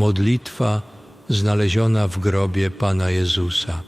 Modlitwa znaleziona w grobie Pana Jezusa.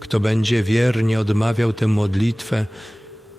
Kto będzie wiernie odmawiał tę modlitwę,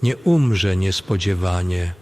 nie umrze niespodziewanie,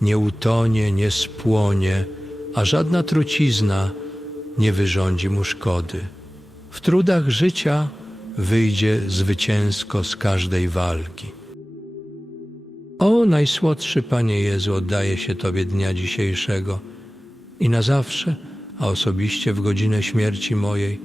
nie utonie, nie spłonie, a żadna trucizna nie wyrządzi mu szkody. W trudach życia wyjdzie zwycięsko z każdej walki. O najsłodszy Panie Jezu, oddaję się Tobie dnia dzisiejszego i na zawsze, a osobiście w godzinę śmierci mojej,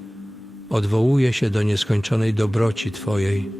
odwołuję się do nieskończonej dobroci Twojej.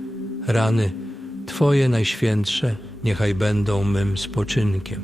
Rany Twoje najświętsze niechaj będą mym spoczynkiem.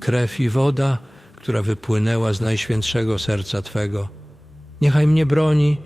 Krew i woda, która wypłynęła z najświętszego serca Twego, niechaj mnie broni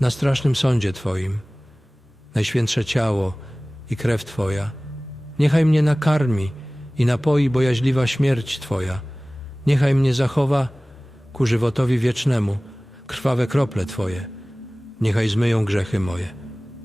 na strasznym sądzie Twoim. Najświętsze ciało i krew Twoja, niechaj mnie nakarmi i napoi bojaźliwa śmierć Twoja. Niechaj mnie zachowa ku żywotowi wiecznemu, krwawe krople Twoje. Niechaj zmyją grzechy moje.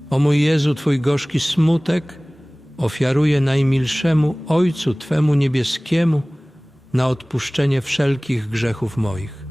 O mój Jezu, Twój gorzki smutek ofiaruję najmilszemu Ojcu Twemu niebieskiemu na odpuszczenie wszelkich grzechów moich.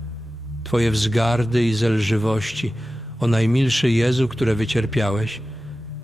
Twoje wzgardy i zelżywości, o najmilszy Jezu, które wycierpiałeś,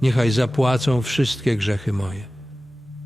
niechaj zapłacą wszystkie grzechy moje.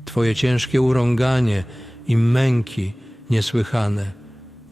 Twoje ciężkie urąganie i męki niesłychane,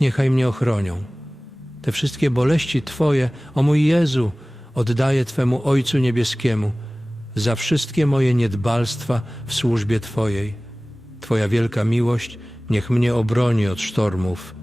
niechaj mnie ochronią. Te wszystkie boleści Twoje, o mój Jezu, oddaję Twemu Ojcu Niebieskiemu za wszystkie moje niedbalstwa w służbie Twojej. Twoja wielka miłość niech mnie obroni od sztormów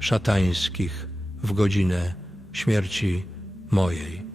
szatańskich w godzinę śmierci mojej.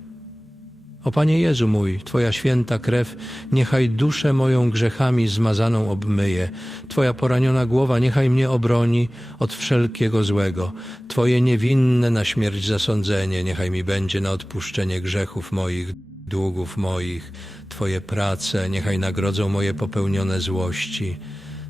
O Panie Jezu mój, Twoja święta krew, niechaj duszę moją grzechami zmazaną obmyje. Twoja poraniona głowa niechaj mnie obroni od wszelkiego złego. Twoje niewinne na śmierć zasądzenie niechaj mi będzie na odpuszczenie grzechów moich, długów moich. Twoje prace niechaj nagrodzą moje popełnione złości.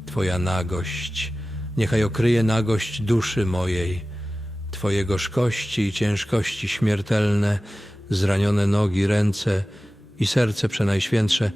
Twoja nagość niechaj okryje nagość duszy mojej. Twoje gorzkości i ciężkości śmiertelne zranione nogi, ręce i serce przenajświętsze,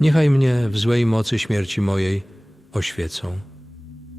niechaj mnie w złej mocy śmierci mojej oświecą.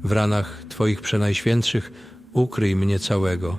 W ranach Twoich przenajświętszych ukryj mnie całego.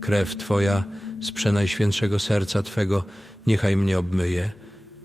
Krew Twoja z przenajświętszego serca Twego niechaj mnie obmyje.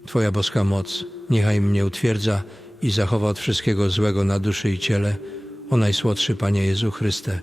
Twoja boska moc niechaj mnie utwierdza i zachowa od wszystkiego złego na duszy i ciele. O najsłodszy Panie Jezu Chryste,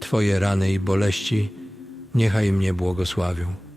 Twoje rany i boleści niechaj mnie błogosławią.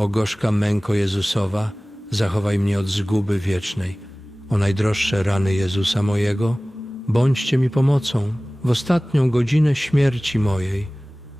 O gorzka męko Jezusowa, zachowaj mnie od zguby wiecznej. O najdroższe rany Jezusa mojego, bądźcie mi pomocą w ostatnią godzinę śmierci mojej.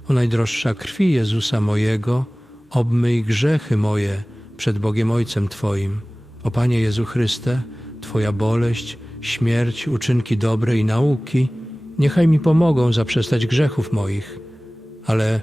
O najdroższa krwi Jezusa mojego, obmyj grzechy moje przed Bogiem Ojcem Twoim. O Panie Jezu Chryste, Twoja boleść, śmierć, uczynki dobre i nauki, niechaj mi pomogą zaprzestać grzechów moich, ale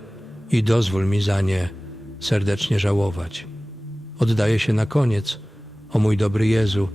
i dozwól mi za nie serdecznie żałować. Oddaję się na koniec, o mój dobry Jezu,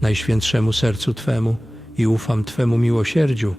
najświętszemu sercu Twemu i ufam Twemu miłosierdziu.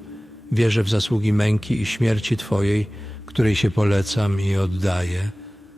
Wierzę w zasługi męki i śmierci Twojej, której się polecam i oddaję,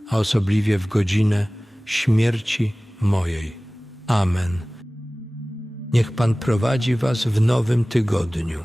a osobliwie w godzinę śmierci mojej. Amen. Niech Pan prowadzi Was w nowym tygodniu.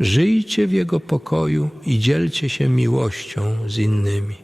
Żyjcie w Jego pokoju i dzielcie się miłością z innymi.